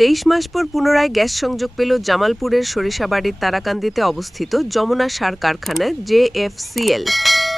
তেইশ মাস পর পুনরায় গ্যাস সংযোগ পেল জামালপুরের সরিষাবাড়ির তারাকান্দিতে অবস্থিত যমুনা সার কারখানা জেএফসিএল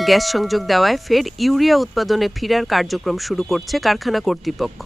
গ্যাস সংযোগ দেওয়ায় ফের ইউরিয়া উৎপাদনে ফিরার কার্যক্রম শুরু করছে কারখানা কর্তৃপক্ষ।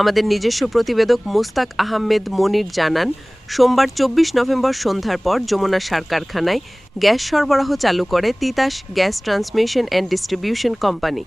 আমাদের নিজস্ব প্রতিবেদক মোস্তাক আহমেদ মনির জানান, সোমবার চব্বিশ নভেম্বর সন্ধ্যার পর যমুনা সার কারখানায় গ্যাস সরবরাহ চালু করে Titas gas transmission and distribution company.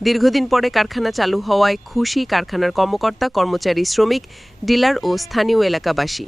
দীর্ঘদিন পরে কারখানা চালু হওয়ায় খুশি কারখানার কর্মকর্তা, কর্মচারী, শ্রমিক, ডিলার ও স্থানীয় এলাকাবাসী।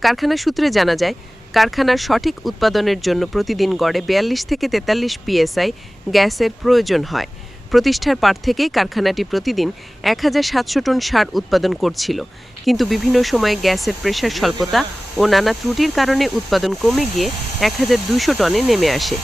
কারখানা সূত্রে জানা যায়, কারখানার সঠিক উৎপাদনের জন্য প্রতিদিন গড়ে বিয়াল্লিশ থেকে তেতাল্লিশ পিএসআই গ্যাসের প্রয়োজন হয়। প্রতিষ্ঠার পার থেকেই কারখানাটি প্রতিদিন এক হাজার সাতশো টন সার উৎপাদন করছিল। কিন্তু বিভিন্ন সময়ে গ্যাসের প্রেশার স্বল্পতা ও নানা ত্রুটির কারণে উৎপাদন কমে গিয়ে এক হাজার দুইশো টনে নেমে আসে।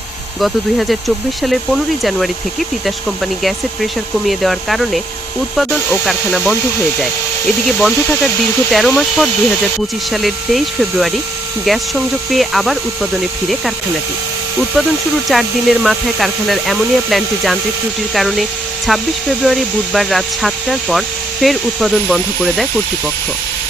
গত দুই হাজার চব্বিশ সালের পনেরোই জানুয়ারি থেকে তিতাস কোম্পানি গ্যাসের প্রেশার কমিয়ে দেওয়ার কারণে উৎপাদন ও কারখানা বন্ধ হয়ে যায়। এদিকে বন্ধ থাকার দীর্ঘ তেরো মাস পর দুই হাজার পঁচিশ সালের তেইশ ফেব্রুয়ারি গ্যাস সংযোগ পেয়ে আবার উৎপাদনে ফিরে কারখানাটি। উৎপাদন শুরুর চার দিনের মাথায় কারখানার অ্যামোনিয়া প্ল্যান্টে যান্ত্রিক ত্রুটির কারণে ছাব্বিশ ফেব্রুয়ারি বুধবার রাত সাতটার পর ফের উৎপাদন বন্ধ করে দেয় কর্তৃপক্ষ।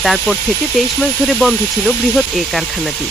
তারপর থেকে তেইশ মাস ধরে বন্ধ ছিল বৃহৎ এ কারখানাটি।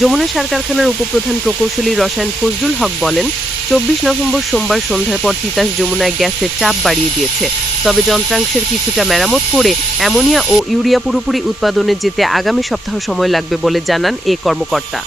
যমুনা সার কারখানার উপপ্রধান প্রকৌশলী রসায়ন ফজলুল হক বলেন, চব্বিশ নভেম্বর সোমবার সন্ধ্যার পর তিতাস যমুনায় গ্যাসের চাপ বাড়িয়ে দিয়েছে। তবে যন্ত্রাংশের কিছুটা মেরামত করে অ্যামোনিয়া ও ইউরিয়া পুরোপুরি উৎপাদনে যেতে আগামী সপ্তাহ সময় লাগবে বলে জানান এ কর্মকর্তা।